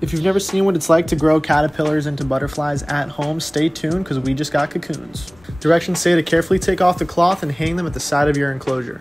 If you've never seen what it's like to grow caterpillars into butterflies at home, stay tuned because we just got cocoons. Directions say to carefully take off the cloth and hang them at the side of your enclosure.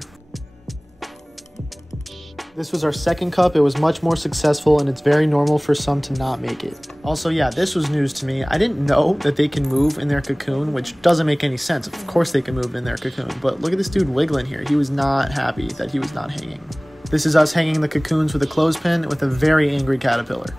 This was our second cup. It was much more successful, and it's very normal for some to not make it. Also, yeah, this was news to me. I didn't know that they can move in their cocoon, which doesn't make any sense. Of course, they can move in their cocoon, but look at this dude wiggling here. He was not happy that he was not hanging. This is us hanging the cocoons with a clothespin with a very angry caterpillar.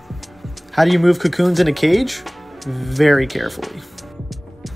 How do you move cocoons in a cage? Very carefully.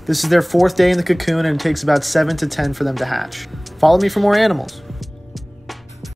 This is their fourth day in the cocoon, and it takes about 7 to 10 for them to hatch. Follow me for more animals.